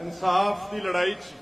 ਇਨਸਾਫ ਦੀ ਲੜਾਈ 'ਚ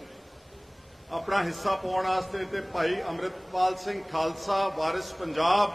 ਆਪਣਾ ਹਿੱਸਾ ਪਾਉਣ ਵਾਸਤੇ ਤੇ ਭਾਈ ਅੰਮ੍ਰਿਤਪਾਲ ਸਿੰਘ ਖਾਲਸਾ, ਵਾਰਿਸ ਪੰਜਾਬ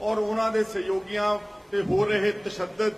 ਔਰ ਉਹਨਾਂ ਦੇ ਸਹਿਯੋਗੀਆਂ ਤੇ ਹੋ ਰਹੇ ਤਸ਼ੱਦਦ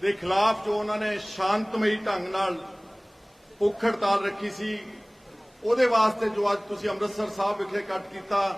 ਦੇ ਖਿਲਾਫ ਜੋ ਉਹਨਾਂ ਨੇ ਸ਼ਾਂਤਮਈ ਢੰਗ ਨਾਲ ਭੁੱਖ ਹੜਤਾਲ ਰੱਖੀ ਸੀ, ਉਹਦੇ ਵਾਸਤੇ ਜੋ ਅੱਜ ਤੁਸੀਂ ਅੰਮ੍ਰਿਤਸਰ ਸਾਹਿਬ ਵਿਖੇ ਇਕੱਠ ਕੀਤਾ,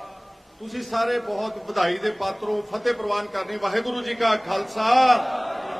ਤੁਸੀਂ ਸਾਰੇ ਬਹੁਤ ਵਧਾਈ ਦੇ ਪਾਤਰੋ, ਫਤਿਹ ਪ੍ਰਵਾਨ ਕਰਨੀ। ਵਾਹਿਗੁਰੂ ਜੀ ਕਾ ਖਾਲਸਾ,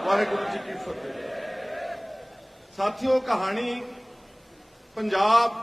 ਵਾਹਿਗੁਰੂ ਜੀ ਕੀ ਫਤਿਹ। ਸਾਥੀਓ, ਕਹਾਣੀ ਪੰਜਾਬ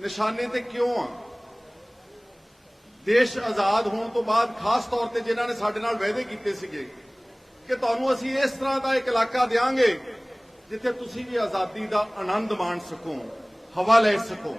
ਨਿਸ਼ਾਨੇ ਤੇ ਕਿਉਂ ਆ? ਦੇਸ਼ ਆਜ਼ਾਦ ਹੋਣ ਤੋਂ ਬਾਅਦ ਖਾਸ ਤੌਰ ਤੇ ਜਿਨ੍ਹਾਂ ਨੇ ਸਾਡੇ ਨਾਲ ਵਾਅਦੇ ਕੀਤੇ ਸੀਗੇ ਕਿ ਤੁਹਾਨੂੰ ਅਸੀਂ ਇਸ ਤਰ੍ਹਾਂ ਦਾ ਇੱਕ ਇਲਾਕਾ ਦੇਵਾਂਗੇ ਜਿੱਥੇ ਤੁਸੀਂ ਵੀ ਆਜ਼ਾਦੀ ਦਾ ਆਨੰਦ ਮਾਣ ਸਕੋ, ਹਵਾ ਲੈ ਸਕੋ।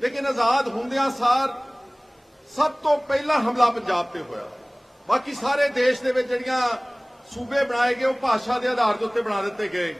ਲੇਕਿਨ ਆਜ਼ਾਦ ਹੁੰਦਿਆਂ ਸਾਰ ਸਭ ਤੋਂ ਪਹਿਲਾ ਹਮਲਾ ਪੰਜਾਬ ਤੇ ਹੋਇਆ। ਬਾਕੀ ਸਾਰੇ ਦੇਸ਼ ਦੇ ਵਿੱਚ ਜਿਹੜੀਆਂ ਸੂਬੇ ਬਣਾਏ ਗਏ, ਉਹ ਭਾਸ਼ਾ ਦੇ ਆਧਾਰ ਦੇ ਉੱਤੇ ਬਣਾ ਦਿੱਤੇ ਗਏ।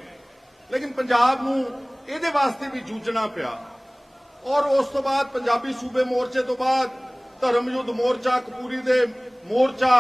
ਲੇਕਿਨ ਪੰਜਾਬ ਨੂੰ ਇਹਦੇ ਵਾਸਤੇ ਵੀ ਜੂਝਣਾ ਪਿਆ। ਔਰ ਉਸ ਤੋਂ ਬਾਅਦ ਪੰਜਾਬੀ ਸੂਬੇ ਮੋਰਚੇ ਤੋਂ ਬਾਅਦ ਧਰਮ ਯੁੱਧ ਮੋਰਚਾ, ਕਪੂਰੀ ਦੇ ਮੋਰਚਾ,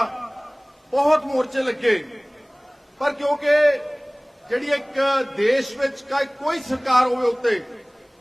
ਬਹੁਤ ਮੋਰਚੇ ਲੱਗੇ। ਪਰ ਕਿਉਂਕਿ ਜਿਹੜੀ ਇੱਕ ਦੇਸ਼ ਵਿੱਚ ਕੋਈ ਸਰਕਾਰ ਹੋਵੇ ਉੱਤੇ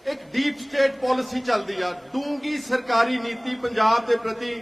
ਇੱਕ ਡੀਪ ਸਟੇਟ ਪਾਲਿਸੀ ਚੱਲਦੀ ਆ ਡੂੰਗੀ ਸਰਕਾਰੀ ਨੀਤੀ ਪੰਜਾਬ ਦੇ ਪ੍ਰਤੀ,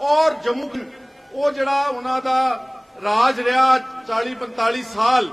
ਔਰ ਜੰਮੂ ਉਹ ਜਿਹੜਾ ਉਹਨਾਂ ਦਾ ਰਾਜ ਰਿਹਾ 40 45 ਸਾਲ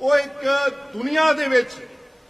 ਉਹ ਇੱਕ ਦੁਨੀਆ ਦੇ ਵਿੱਚ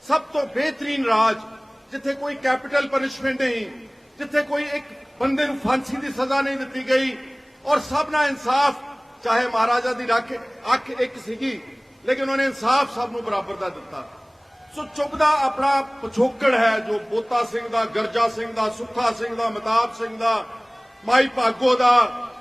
ਸਭ ਤੋਂ ਬਿਹਤਰੀਨ ਰਾਜ, ਜਿੱਥੇ ਕੋਈ ਕੈਪੀਟਲ ਪਨਿਸ਼ਮੈਂਟ ਨਹੀਂ, ਜਿੱਥੇ ਕੋਈ ਇੱਕ ਬੰਦੇ ਨੂੰ ਫਾਂਸੀ ਦੀ ਸਜ਼ਾ ਨਹੀਂ ਦਿੱਤੀ ਗਈ ਔਰ ਸਭ ਨਾਲ ਇਨਸਾਫ, ਚਾਹੇ ਮਹਾਰਾਜਾ ਦੀ ਰੱਖ, ਅੱਖ ਇੱਕ ਸੀਗੀ, ਲੇਕਿਨ ਉਹਨੇ ਇਨਸਾਫ ਸਭ ਨੂੰ ਬਰਾਬਰ ਦਾ ਦਿੱਤਾ। ਸੋ ਚੁੱਭਦਾ ਆਪਣਾ ਪਿਛੋਕੜ ਹੈ ਜੋ ਬੋਤਾ ਸਿੰਘ ਦਾ, ਗਰਜਾ ਸਿੰਘ ਦਾ, ਸੁੱਖਾ ਸਿੰਘ ਦਾ, ਮਤਾਬ ਸਿੰਘ ਦਾ, ਮਾਈ ਭਾਗੋ ਦਾ,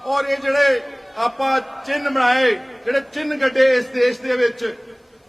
ਔਰ ਇਹ ਜਿਹੜੇ ਆਪਾਂ ਚਿੰਨ ਬਣਾਏ, ਜਿਹੜੇ ਚਿੰਨ ਗੱਡੇ ਇਸ ਦੇਸ਼ ਦੇ ਵਿੱਚ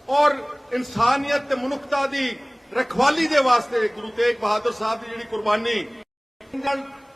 ਔਰ ਇਨਸਾਨੀਅਤ ਤੇ ਮਨੁੱਖਤਾ ਦੀ ਰਖਵਾਲੀ ਦੇ ਵਾਸਤੇ ਗੁਰੂ ਤੇਗ ਬਹਾਦਰ ਸਾਹਿਬ ਦੀ ਜਿਹੜੀ ਕੁਰਬਾਨੀ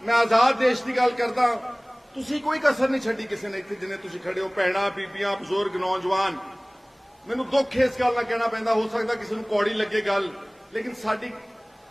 ਮੈਂ ਆਜ਼ਾਦ ਦੇਸ਼ ਦੀ ਗੱਲ ਕਰਦਾ, ਤੁਸੀਂ ਕੋਈ ਕਸਰ ਨਹੀਂ ਛੱਡੀ ਕਿਸੇ ਨੇ ਇੱਥੇ ਜਿੰਨੇ ਤੁਸੀਂ ਖੜੇ ਹੋ, ਭੈਣਾਂ, ਬੀਬੀਆਂ, ਬਜ਼ੁਰਗ, ਨੌਜਵਾਨ। ਮੈਨੂੰ ਦੁੱਖ ਇਸ ਗੱਲ ਨਾਲ ਕਹਿਣਾ ਪੈਂਦਾ, ਹੋ ਸਕਦਾ ਕਿਸੇ ਨੂੰ ਕੌੜੀ ਲੱਗੇ ਗੱਲ, ਲੇਕਿਨ ਸਾਡੀ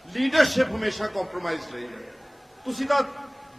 ਲੀਡਰਸ਼ਿਪ ਹਮੇਸ਼ਾ ਕੰਪਰੋਮਾਈਜ਼ ਰਹੀ ਹੈ। ਤੁਸੀਂ ਤਾਂ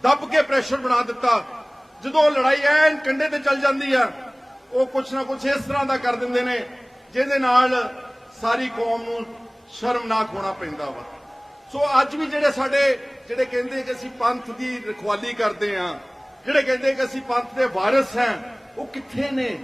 ਦੱਬ ਕੇ ਪ੍ਰੈਸ਼ਰ ਬਣਾ ਦਿੱਤਾ, ਜਦੋਂ ਲੜਾਈ ਐਨ ਕੰਡੇ ਤੇ ਚੱਲ ਜਾਂਦੀ ਆ, ਉਹ ਕੁਛ ਨਾ ਕੁਛ ਇਸ ਤਰ੍ਹਾਂ ਦਾ ਕਰ ਦਿੰਦੇ ਨੇ। ਜਿਹਦੇ ਨਾਲ ਸਾਰੀ ਕੌਮ ਨੂੰ ਸ਼ਰਮਨਾਕ ਹੋਣਾ ਪੈਂਦਾ ਵਾ। ਸੋ ਅੱਜ ਵੀ ਜਿਹੜੇ ਸਾਡੇ, ਜਿਹੜੇ ਕਹਿੰਦੇ ਕਿ ਅਸੀਂ ਪੰਥ ਦੀ ਰਖਵਾਲੀ ਕਰਦੇ ਆ, ਜਿਹੜੇ ਕਹਿੰਦੇ ਕਿ ਅਸੀਂ ਪੰਥ ਦੇ ਵਾਰਿਸ ਹਾਂ ਉਹ ਕਿੱਥੇ ਨੇ?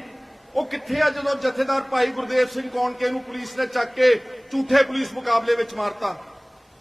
ਉਹ ਕਿੱਥੇ ਆ ਜਦੋਂ ਜਥੇਦਾਰ ਭਾਈ ਗੁਰਦੇਵ ਸਿੰਘ ਕੌਣਕੇ ਨੂੰ ਪੁਲਿਸ ਨੇ ਚੱਕ ਕੇ ਝੂਠੇ ਪੁਲਿਸ ਮੁਕਾਬਲੇ ਵਿੱਚ ਮਾਰਤਾ?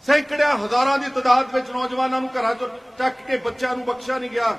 ਸੈਂਕੜਿਆਂ ਹਜ਼ਾਰਾਂ ਦੀ ਤਾਦਾਦ ਵਿੱਚ ਨੌਜਵਾਨਾਂ ਨੂੰ ਘਰਾਂ ਚੋਂ ਚੱਕ ਕੇ ਬੱਚਿਆਂ ਨੂੰ ਬਖਸ਼ਿਆ ਨਹੀਂ ਗਿਆ।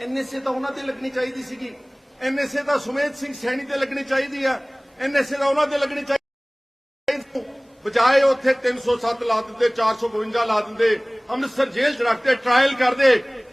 ਐਨਐਸਏ ਤਾਂ ਉਹਨਾਂ ਤੇ ਲੱਗਣੀ ਚਾਹੀਦੀ ਸੀਗੀ। ਐਨਐਸਏ ਤਾਂ ਸੁਮੇਧ ਸਿੰਘ ਸੈਣੀ ਤੇ ਲੱਗਣੀ ਚਾਹੀਦੀ ਆ। ਐਨਐਸਏ ਦਾ ਉਹਨਾਂ ਤੇ ਲੱਗਣੀ ਚਾਹੀਦੀ ਬਜਾਏ ਉੱਥੇ 307 ਲਾ ਦਿੰਦੇ 452 ਲਾ ਦਿੰਦੇ। ਅੰਮ੍ਰਿਤਸਰ ਜੇਲ੍ਹ 'ਚ ਰੱਖਦੇ ਟ੍ਰਾਇਲ ਕਰਦੇ।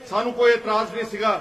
ਸਾਨੂੰ ਕੋਈ ਇਤਰਾਜ਼ ਨਹੀਂ ਸੀਗਾ।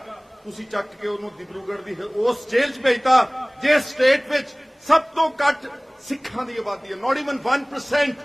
ਤੁਸੀਂ ਚੱਕ ਕੇ ਉਹਨੂੰ ਦਿਬਰੂਗੜ੍ਹ ਦੀ ਉਸ ਜੇਲ੍ਹ 'ਚ ਭੇਜਤਾ ਜੇ ਸਟੇਟ ਵਿੱਚ ਸਭ ਤੋਂ ਘੱਟ ਸਿੱਖਾਂ ਦੀ ਆਬਾਦੀ ਹੈ। ਨਾਟ ਇਵਨ 1%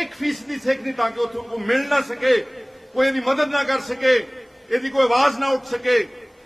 ਇੱਕ ਫੀਸਦੀ ਸਿੱਖ ਨਹੀਂ, ਤਾਂ ਕਿ ਉੱਥੇ ਕੋਈ ਮਿਲ ਨਾ ਸਕੇ, ਕੋਈ ਇਹਦੀ ਮਦਦ ਨਾ ਕਰ ਸਕੇ, ਇਹਦੀ ਕੋਈ ਆਵਾਜ਼ ਨਾ ਉੱਠ ਸਕੇ।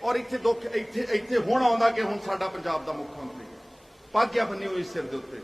ਔਰ ਇੱਥੇ ਦੁੱਖ, ਇੱਥੇ ਇੱਥੇ ਹੁਣ ਆਉਂਦਾ ਕਿ ਹੁਣ ਸਾਡਾ ਪੰਜਾਬ ਦਾ ਮੁੱਖ ਮੰਤਰੀ ਪਾਗਿਆ ਬੰਨੀ ਹੋਈ ਸਿਰ ਦੇ ਉੱਤੇ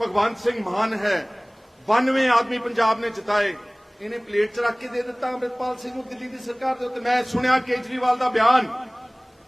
ਭਗਵੰਤ ਸਿੰਘ ਮਾਨ ਹੈ 92 ਆਦਮੀ ਪੰਜਾਬ ਨੇ ਜਿਤਾਏ ਇਹਨੇ ਪਲੇਟ 'ਚ ਰੱਖ ਕੇ ਦੇ ਦਿੱਤਾ ਅੰਮ੍ਰਿਤਪਾਲ ਸਿੰਘ ਨੂੰ ਦਿੱਲੀ ਦੀ ਸਰਕਾਰ ਦੇ ਉੱਤੇ ਮੈਂ ਸੁਣਿਆ ਕੇਜਰੀਵਾਲ ਦਾ ਬਿਆਨ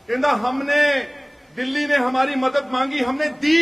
ਕਹਿੰਦਾ हमने दिल्ली ने हमारी मदद मांगी हमने दी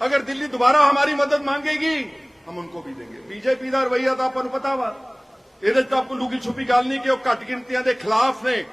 अगर दिल्ली दोबारा हमारी मदद मांगेगी हम उनको भी देंगे बीजेपੀ ਦਾ ਰਵਈਆ ਤਾਂ ਆਪਾਂ ਨੂੰ ਪਤਾ ਵਾ ਇਹਦੇ 'ਚ ਤਾਂ ਕੋਈ ਲੁਕੀ ਛੁਪੀ ਗੱਲ ਨਹੀਂ ਕਿ ਉਹ ਘੱਟ ਗਿਣਤੀਆਂ ਦੇ ਖਿਲਾਫ ਨੇ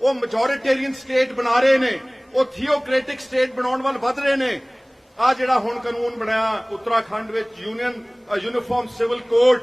ਉਹ ਮੈਜੋਰਿਟੇਰੀਅਨ ਸਟੇਟ ਬਣਾ ਰਹੇ ਨੇ ਉਹ ਥੀਓਕ੍ਰੈਟਿਕ ਸਟੇਟ ਬਣਾਉਣ ਵੱਲ ਵੱਧ ਰਹੇ ਨੇ। ਆ ਜਿਹੜਾ ਹੁਣ ਕਾਨੂੰਨ ਬਣਿਆ, ਉੱਤਰਾਖੰਡ ਵਿੱਚ ਯੂਨੀਅਨ ਯੂਨੀਫਾਰਮ ਸਿਵਲ ਕੋਡ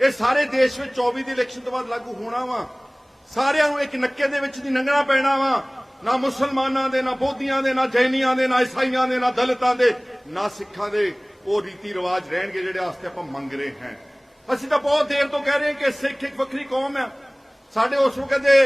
ਇਹ ਸਾਰੇ ਦੇਸ਼ ਵਿੱਚ 24 ਦੀ ਇਲੈਕਸ਼ਨ ਤੋਂ ਬਾਅਦ ਲਾਗੂ ਹੋਣਾ ਵਾ। ਸਾਰਿਆਂ ਨੂੰ ਇੱਕ ਨੱਕੇ ਦੇ ਵਿੱਚ ਦੀ ਲੰਘਣਾ ਪੈਣਾ ਵਾ। ਨਾ ਮੁਸਲਮਾਨਾਂ ਦੇ, ਨਾ ਬੋਧੀਆਂ ਦੇ, ਨਾ ਜੈਨੀਆਂ ਦੇ, ਨਾ ਈਸਾਈਆਂ ਦੇ, ਨਾ ਦਲਿਤਾਂ ਦੇ, ਨਾ ਸਿੱਖਾਂ ਦੇ ਉਹ ਰੀਤੀ ਰਿਵਾਜ ਰਹਿਣਗੇ ਜਿਹੜੇ ਵਾਸਤੇ ਆਪਾਂ ਮੰਗ ਰਹੇ ਹਾਂ। ਅਸੀਂ ਤਾਂ ਬਹੁਤ ਦੇਰ ਤੋਂ ਕਹਿ ਰਹੇ ਹਾਂ ਕਿ ਸਿੱਖ ਇੱਕ ਵੱਖਰੀ ਕੌਮ ਹੈ ਸਾਡੇ ਉਸ ਵਕਤ ਦੇ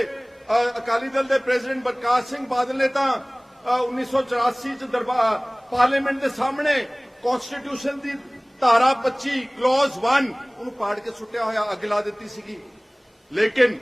ਅਕਾਲੀ ਦਲ ਦੇ ਪ੍ਰੈਜ਼ੀਡੈਂਟ ਬਰਕਾਰ ਸਿੰਘ ਬਾਦਲ ਨੇ ਤਾਂ 1984 ਚ ਦਰਬਾਰ ਪਾਰਲੀਮੈਂਟ ਦੇ ਸਾਹਮਣੇ ਕਨਸਟੀਟਿਊਸ਼ਨ ਦੀ ਧਾਰਾ 25 ਕਲੌਜ਼ 1 ਉਹਨੂੰ ਪਾੜ ਕੇ ਸੁੱਟਿਆ ਹੋਇਆ, ਅੱਗ ਲਾ ਦਿੱਤੀ ਸੀਗੀ। ਲੇਕਿਨ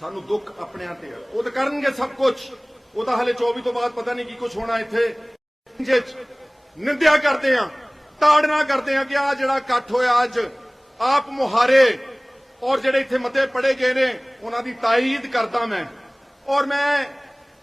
ਸਾਨੂੰ ਦੁੱਖ ਆਪਣਿਆਂ ਤੇ ਆ। ਉਹ ਤਾਂ ਕਰਨਗੇ ਸਭ ਕੁਝ ਉਹ ਤਾਂ ਹਲੇ 24 ਤੋਂ ਬਾਅਦ ਪਤਾ ਨਹੀਂ ਕੀ ਕੁਝ ਹੋਣਾ ਇੱਥੇ। ਜੇ ਨਿੰਦਿਆ ਕਰਦੇ ਆ, ਤਾੜਨਾ ਕਰਦੇ ਆ ਕਿ ਆ ਜਿਹੜਾ ਇਕੱਠ ਹੋਇਆ ਅੱਜ, ਆਪ ਮੁਹਾਰੇ ਔਰ ਜਿਹੜੇ ਇੱਥੇ ਮਤੇ ਪੜੇ ਗਏ ਨੇ, ਉਹਨਾਂ ਦੀ ਤਾਇਦ ਕਰਦਾ ਮੈਂ। ਔਰ ਮੈਂ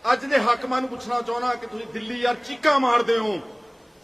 ਅੱਜ ਦੇ ਹਾਕਮਾਂ ਨੂੰ ਪੁੱਛਣਾ ਚਾਹੁੰਦਾ ਕਿ ਤੁਸੀਂ ਦਿੱਲੀ ਯਾਰ ਚੀਕਾਂ ਮਾਰਦੇ ਹੋ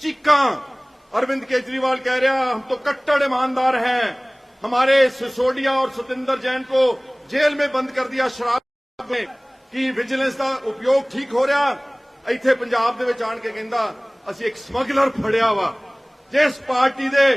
ਚੀਕਾਂ अरविंद केजरीवाल कह रहा हम तो कट्टर ईमानदार हैं हमारे सिसोडिया और सतिंदर जैन को जेल में बंद कर दिया शराब में ਕਿ ਵਿਜੀਲੈਂਸ ਦਾ ਉਪਯੋਗ ਠੀਕ ਹੋ ਰਿਹਾ ਇੱਥੇ ਪੰਜਾਬ ਦੇ ਵਿੱਚ ਆਣ ਕੇ ਕਹਿੰਦਾ ਅਸੀਂ ਇੱਕ ਸਮਗਲਰ ਫੜਿਆ ਵਾ ਜਿਸ ਪਾਰਟੀ ਦੇ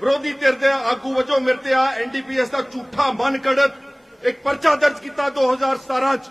ਵਿਰੋਧੀ ਧਿਰ ਦੇ ਆਗੂ ਵਜੋਂ ਮੇਰੇ ਤੇ ਆ ਐਨਡੀਪੀਐਸ ਦਾ ਝੂਠਾ ਮਨ ਕੜਤ ਇੱਕ ਪਰਚਾ ਦਰਜ ਕੀਤਾ 2017 ਚ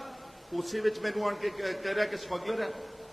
ਉਸੇ ਵਿੱਚ ਮੈਨੂੰ ਆਣ ਕੇ ਕਹਿ ਰਿਹਾ ਕਿ ਸਮਗਲਰ ਹੈ।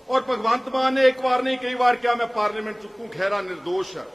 ਔਰ ਭਗਵੰਤ ਮਾਨ ਨੇ ਇੱਕ ਵਾਰ ਨਹੀਂ, ਕਈ ਵਾਰ ਕਿਹਾ, ਮੈਂ ਪਾਰਲੀਮੈਂਟ ਚੁੱਕੂ ਖੈਰਾ ਨਿਰਦੋਸ਼ ਹੈ।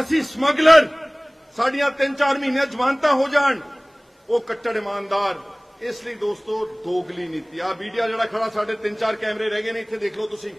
ਅਸੀਂ ਸਮਗਲਰ, ਸਾਡੀਆਂ 3-4 ਮਹੀਨੇ ਜ਼ਮਾਨਤਾਂ ਹੋ ਜਾਣ। ਉਹ ਕੱਟੜ ਇਮਾਨਦਾਰ। ਇਸ ਲਈ ਦੋਸਤੋ, ਦੋਗਲੀ ਨੀਤੀ। ਆ ਮੀਡੀਆ ਜਿਹੜਾ ਖੜਾ, ਸਾਡੇ 3-4 ਕੈਮਰੇ ਰਹਿ ਗਏ ਨੇ, ਇੱਥੇ ਦੇਖ ਲਓ ਤੁਸੀਂ।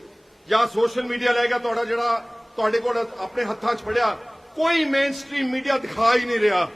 ਜਾਂ ਸੋਸ਼ਲ ਮੀਡੀਆ ਲੈ ਗਿਆ, ਤੁਹਾਡਾ ਜਿਹੜਾ ਤੁਹਾਡੇ ਕੋਲ ਆਪਣੇ ਹੱਥਾਂ 'ਚ ਫੜਿਆ। ਕੋਈ ਮੇਨ ਸਟ੍ਰੀਮ ਮੀਡੀਆ ਦਿਖਾ ਹੀ ਨਹੀਂ ਰਿਹਾ।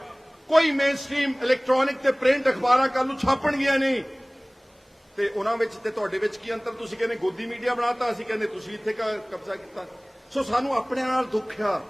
ਕੋਈ ਮੇਨ ਸਟ੍ਰੀਮ ਇਲੈਕਟ੍ਰੋਨਿਕ ਤੇ ਪ੍ਰਿੰਟ ਅਖਬਾਰਾਂ ਕੱਲ ਨੂੰ ਛਾਪਣਗੀਆਂ ਨਹੀਂ। ਤੇ ਉਹਨਾਂ ਵਿੱਚ ਤੇ ਤੁਹਾਡੇ ਵਿੱਚ ਕੀ ਅੰਤਰ? ਤੁਸੀਂ ਕਹਿੰਦੇ ਗੋਦੀ ਮੀਡੀਆ ਬਣਾਤਾ ਅਸੀਂ ਕਹਿੰਦੇ ਤੁਸੀਂ ਇੱਥੇ ਕਬਜ਼ਾ ਕੀਤਾ। ਸੋ ਸਾਨੂੰ ਆਪਣੇ ਨਾਲ ਦੁੱਖ ਆ।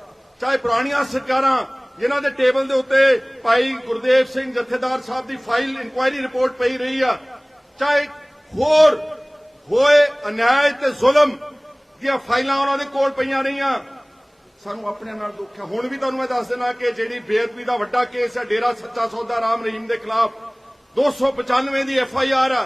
ਚਾਹੇ ਪੁਰਾਣੀਆਂ ਸਰਕਾਰਾਂ ਜਿਨ੍ਹਾਂ ਦੇ ਟੇਬਲ ਦੇ ਉੱਤੇ ਭਾਈ ਗੁਰਦੇਵ ਸਿੰਘ ਜਥੇਦਾਰ ਸਾਹਿਬ ਦੀ ਫਾਈਲ, ਇਨਕੁਆਇਰੀ ਰਿਪੋਰਟ ਪਈ ਰਹੀ ਆ, ਚਾਹੇ ਹੋਰ ਹੋਏ ਅਨਿਆਏ ਤੇ ਜ਼ੁਲਮ ਦੀਆਂ ਫਾਈਲਾਂ ਉਹਨਾਂ ਦੇ ਕੋਲ ਪਈਆਂ ਰਹੀਆਂ, ਸਾਨੂੰ ਆਪਣੇ ਨਾਲ ਦੁੱਖ ਹੈ ਹੁਣ ਵੀ ਤੁਹਾਨੂੰ ਮੈਂ ਦੱਸ ਦੇਣਾ ਕਿ ਜਿਹੜੀ ਬੇਅਦਬੀ ਦਾ ਵੱਡਾ ਕੇਸ ਹੈ ਡੇਰਾ ਸੱਚਾ ਸੌਦਾ ਰਾਮ ਰਹੀਮ ਦੇ ਖਿਲਾਫ 295 ਦੀ ਐਫ ਆਈ ਆਰ ਆ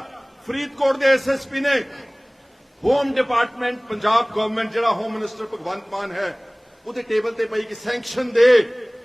ਫਰੀਦਕੋਟ ਦੇ ਐਸਐਸਪੀ ਨੇ ਹੋਮ ਡਿਪਾਰਟਮੈਂਟ ਪੰਜਾਬ ਗਵਰਨਮੈਂਟ ਜਿਹੜਾ ਹੋਮ ਮਿਨਿਸਟਰ ਭਗਵੰਤ ਮਾਨ ਹੈ, ਉਹਦੇ ਟੇਬਲ ਤੇ ਪਈ ਕਿ ਸੈਂਕਸ਼ਨ ਦੇ।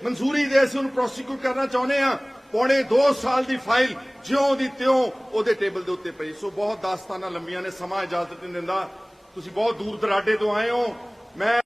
ਮਨਜ਼ੂਰੀ ਦੇ ਅਸੀਂ ਉਹਨੂੰ ਪ੍ਰੋਸੀਕਿਊਟ ਕਰਨਾ ਚਾਹੁੰਦੇ ਆ ਪੌਣੇ 2 ਸਾਲ ਦੀ ਫਾਈਲ ਜਿਉਂ ਦੀ ਤਿਉਂ ਉਹਦੇ ਟੇਬਲ ਦੇ ਉੱਤੇ ਪਈ। ਸੋ ਬਹੁਤ ਦਾਸਤਾਨਾਂ ਲੰਬੀਆਂ ਨੇ, ਸਮਾਂ ਇਜਾਜ਼ਤ ਨਹੀਂ ਦਿੰਦਾ। ਤੁਸੀਂ ਬਹੁਤ ਦੂਰ ਦਰਾਡੇ ਤੋਂ ਆਏ ਹੋ। ਮੈਂ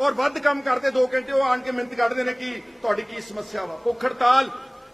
ਔਰ ਵੱਧ ਕੰਮ ਕਰਦੇ 2 ਘੰਟੇ, ਉਹ ਆਣ ਕੇ ਮਿਹਨਤ ਕੱਢਦੇ ਨੇ ਕਿ ਤੁਹਾਡੀ ਕੀ ਸਮੱਸਿਆ ਵਾ। ਭੁੱਖ ਹੜਤਾਲ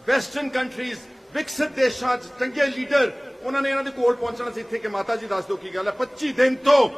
ਵੈਸਟਰਨ ਕੰਟਰੀਜ਼ ਵਿਕਸਿਤ ਦੇਸ਼ਾਂ 'ਚ ਚੰਗੇ ਲੀਡਰ ਉਹਨਾਂ ਨੇ ਇਹਨਾਂ ਦੇ ਕੋਲ ਪਹੁੰਚਣਾ ਸੀ ਇੱਥੇ ਕਿ ਮਾਤਾ ਜੀ ਦੱਸ ਦਿਓ ਕੀ ਗੱਲ ਹੈ। 25 ਦਿਨ ਤੋਂ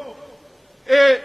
ਇਹ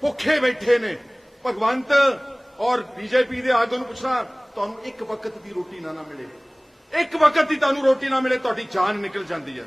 ਭੁੱਖੇ ਬੈਠੇ ਨੇ। ਭਗਵੰਤ ਔਰ ਬੀਜੇਪੀ ਦੇ ਆਗੂ ਨੂੰ ਪੁੱਛਣਾ, ਤੁਹਾਨੂੰ ਇੱਕ ਵਕਤ ਦੀ ਰੋਟੀ ਨਾ ਨਾ ਮਿਲੇ। ਇੱਕ ਵਕਤ ਦੀ ਤੁਹਾਨੂੰ ਰੋਟੀ ਨਾ ਮਿਲੇ, ਤੁਹਾਡੀ ਜਾਨ ਨਿਕਲ ਜਾਂਦੀ ਹੈ।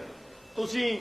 ਤੁਸੀਂ